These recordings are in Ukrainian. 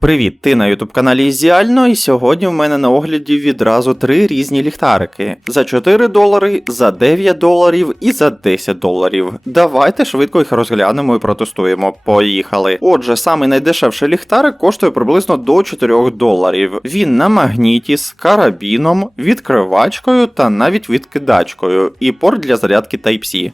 Привіт, ти на ютуб каналі Ізіально, і сьогодні в мене на огляді відразу три різні ліхтарики: за 4 долари, за 9 доларів і за 10 доларів. Давайте швидко їх розглянемо і протестуємо. Поїхали. Отже, самий найдешевший ліхтарик коштує приблизно до 4 доларів. Він на магніті з карабіном, відкривачкою та навіть відкидачкою, і порт для зарядки Type-C.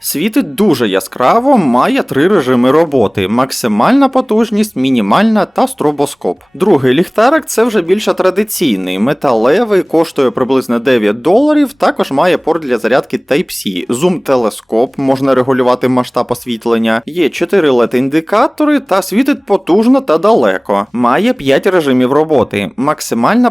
Світить дуже яскраво, має три режими роботи: максимальна потужність, мінімальна та стробоскоп. Другий ліхтарик це вже більше традиційний, металевий, коштує приблизно 9 доларів, також має порт для зарядки Type-C, зум-телескоп, можна регулювати масштаб освітлення, є 4 LED-індикатори та світить потужно та далеко. Має 5 режимів роботи: максимальна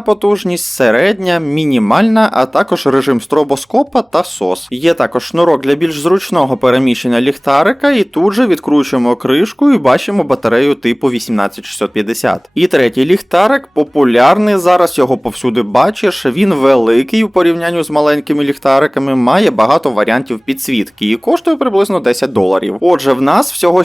потужність, середня, мінімальна, а також режим стробоскопа та SOS. Є також шнурок для більш зручного переміщення ліхтарика, і тут же відкручуємо кришку і бачимо батарею типу 18650. І третій ліхтарик, популярний зараз його повсюди бачиш. Він великий у порівнянні з маленькими ліхтариками, має багато варіантів підсвітки і коштує приблизно 10 доларів. Отже, в нас всього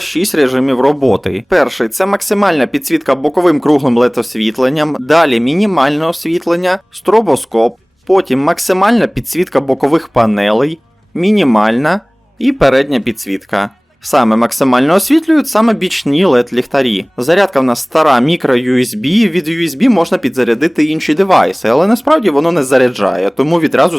6 режимів роботи. Перший це максимальна підсвітка боковим круглим LED освітленням, далі мінімальне освітлення, стробоскоп, потім максимальна підсвітка бокових панелей, мінімальна і передня підсвітка. Саме максимально освітлюють саме бічні LED ліхтарі. Зарядка в нас стара мікро USB, від USB можна підзарядити інші девайси, але насправді воно не заряджає, тому відразу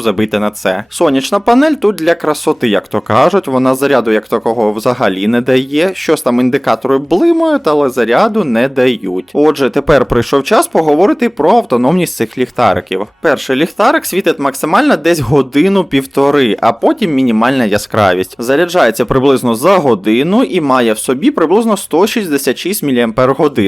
забийте на це. Сонячна панель тут для красоти, як то кажуть, вона заряду як такого взагалі не дає. Щось там індикатори блимають, але заряду не дають. Отже, тепер прийшов час поговорити про автономність цих ліхтариків. Перший ліхтарик світить максимально десь годину-півтори, а потім мінімальна яскравість. Заряджається приблизно за годину годину і має в собі приблизно 166 мАч,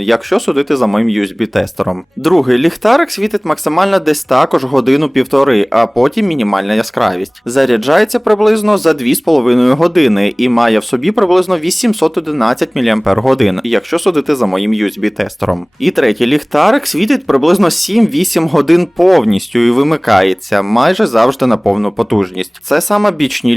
якщо судити за моїм USB-тестером. Другий ліхтарик світить максимально десь також годину-півтори, а потім мінімальна яскравість. Заряджається приблизно за 2,5 години і має в собі приблизно 811 мАч, якщо судити за моїм USB-тестером. І третій ліхтарик світить приблизно 7-8 годин повністю і вимикається майже завжди на повну потужність. Це саме бічні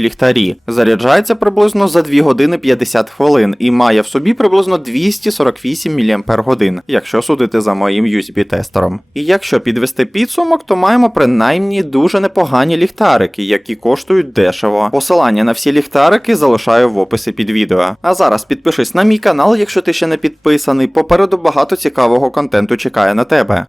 ліхтарі. Заряджається приблизно за 2 години 50 хвилин і має в собі приблизно 248 мАч, якщо судити за моїм USB-тестером. І якщо підвести підсумок, то маємо принаймні дуже непогані ліхтарики, які коштують дешево. Посилання на всі ліхтарики залишаю в описі під відео. А зараз підпишись на мій канал, якщо ти ще не підписаний. Попереду багато цікавого контенту чекає на тебе.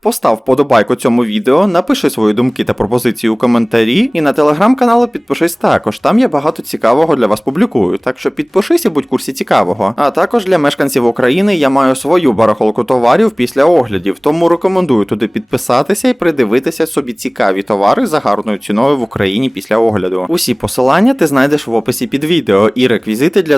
Постав вподобайку цьому відео, напиши свої думки та пропозиції у коментарі, і на телеграм-канал підпишись також. Там я багато цікавого для вас публікую, так що підпишись і будь курсі цікавого. А також для мешканців України я маю свою барахолку товарів після оглядів, тому рекомендую туди підписатися і придивитися собі цікаві товари за гарною ціною в Україні після огляду. Усі посилання ти знайдеш в описі під відео і реквізити для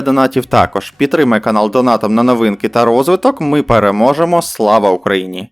донатів також. Підтримай канал донатом на новинки та розвиток. Ми переможемо. Слава Україні!